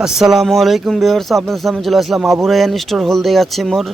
আসসালামু আলাইকুম বিহার্স আপনাদের সামনে চলে আসলাম আবু রায়ান স্টোর হলদে যাচ্ছে মোর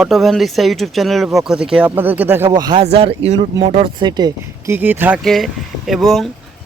অটো ভ্যান রিক্সা ইউটিউব চ্যানেলের পক্ষ থেকে। আপনাদেরকে দেখাবো হাজার ইউনিট মোটর সেটে কি কি থাকে এবং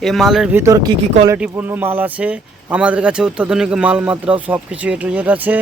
এ মালের ভিতর কি কি কোয়ালিটিপূর্ণ মাল আছে। আমাদের কাছে অত্যাধুনিক মাল মাত্রাও সব কিছু এ টু জেড আছে।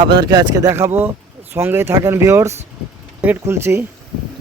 আপনাদেরকে আজকে দেখাবো। সঙ্গেই থাকেন ভিওর্স প্যাকেট খুলছি।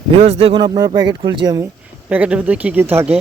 ভিওর্স দেখুন আপনারা প্যাকেট খুলছি আমি। প্যাকেটের ভিতরে কি কি থাকে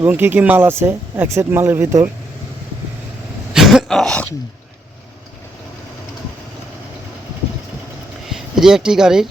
এবং কি কি মাল আছে, এক সেট মালের ভিতর। এটি একটি গাড়ির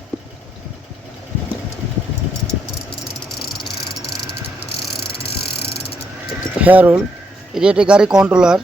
ফেয়ারোল এটি একটি গাড়ি কন্ট্রোলার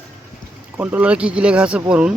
কন্ট্রোলারে কী কী লেখা আছে পড়ুন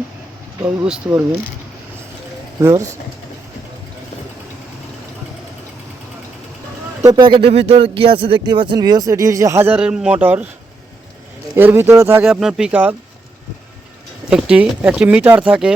তবে বুঝতে পারবেন। তো প্যাকেটের ভিতর কি আছে দেখতে পাচ্ছেন ভিউয়ার্স এটি হচ্ছে হাজারের মোটর এর ভিতরে থাকে আপনার পিক একটি একটি মিটার থাকে।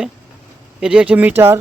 এটি একটি মিটার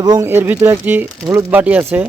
এবং এর ভিতরে একটি হলুদ বাটি আছে।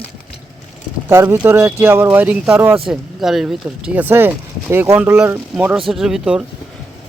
তার ভিতরে একটি আবার ওয়ারিং তারও আছে গাড়ির ভিতর, ঠিক আছে? এই কন্ট্রোলার মোটর সেটের ভিতর।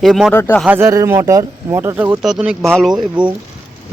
এই মোটরটা হাজারের মোটর মোটরটা অত্যাধুনিক ভালো এবং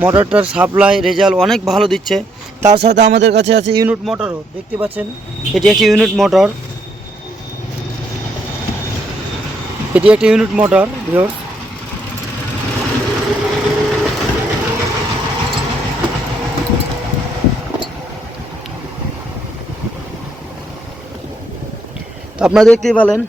মোটরটার সাপ্লাই রেজাল্ট অনেক ভালো দিচ্ছে। তার সাথে আমাদের কাছে আছে ইউনিট মোটরও দেখতে পাচ্ছেন? এটি একটি ইউনিট মোটর এটি একটি ইউনিট মোটর ভিউয়ার্স আপনারা দেখতেই পেলেন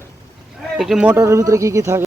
একটি মোটরের ভিতরে কি কি থাকে।